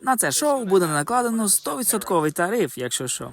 На це шоу буде накладено 100% тариф, якщо що.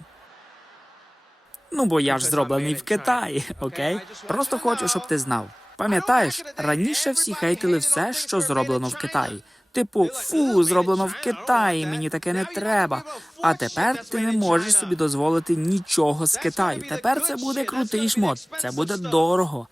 Ну, бо я ж зроблений в Китаї, окей? Просто хочу, щоб ти знав. Пам'ятаєш, раніше всі хейтили все, що зроблено в Китаї. Типу, фу, зроблено в Китаї, мені таке не треба. А тепер ти не можеш собі дозволити нічого з Китаю. Тепер це буде крутий шмот, це буде дорого.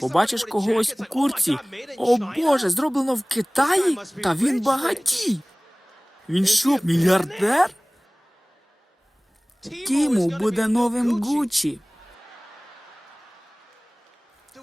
Побачиш когось у курці. О Боже, зроблено в Китаї? Та він багатій. Він що, мільярдер? Тіму буде новим Гуччі.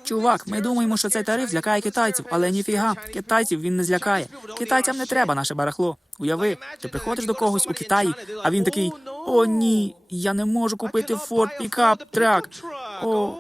Чувак, ми думаємо, що цей тариф злякає китайців, але ніфіга, китайців він не злякає. Китайцям не треба наше барахло. Уяви, ти приходиш до когось у Китаї, а він такий: О, ні, я не можу купити Ford Pickup Truck. О,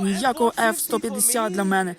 ніякого F-150 для мене.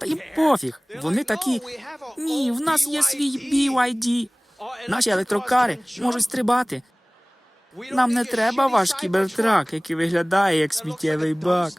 Та їм пофіг. Вони такі. Ні, в нас є свій BYD. Наші електрокари можуть стрибати. Нам не треба ваш кібертрак, який виглядає як сміттєвий бак.